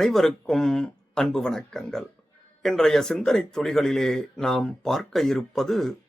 அனைவருக்கும் அன்பு வணக்கங்கள். இன்றைய சிந்தனை துளிகளிலே நாம் பார்க்க இருப்பது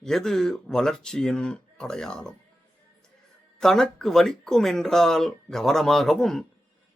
எது வளர்ச்சியின் அடையாளம்? தனக்கு வலிக்கும் என்றால் கவனமாகவும்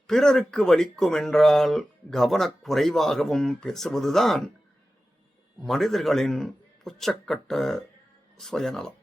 பிறருக்கு வலிக்கும் என்றால் கவனக்குறைவாகவும் பேசுவதுதான் மனிதர்களின் உச்சக்கட்ட சுயநலம்.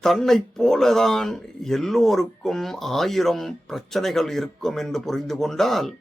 தன்னைப் போலதான் எல்லோருக்கும் ஆயிரம் பிரச்சனைகள் இருக்கும் என்று புரிந்து கொண்டால்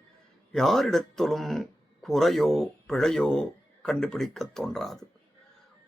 யாரிடத்திலும் குறையோ பிழையோ கண்டுபிடிக்கத் தோன்றாது.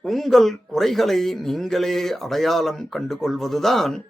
உங்கள் குறைகளை நீங்களே அடையாளம் கண்டு கொள்வதுதான்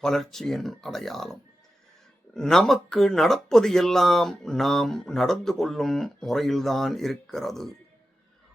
வளர்ச்சியின் அடையாளம். நமக்கு நடப்பது எல்லாம் நாம் நடந்து கொள்ளும் முறையில்தான் இருக்கிறது.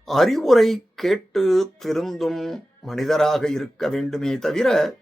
அறிவுரை கேட்டு திருந்தும் மனிதராக இருக்க வேண்டுமே தவிர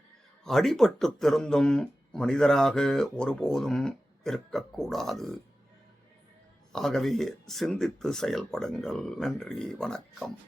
அடிபட்டு திருந்தும் மனிதராக ஒருபோதும் இருக்கக்கூடாது. ஆகவே சிந்தித்து செயல்படுங்கள். நன்றி வணக்கம்.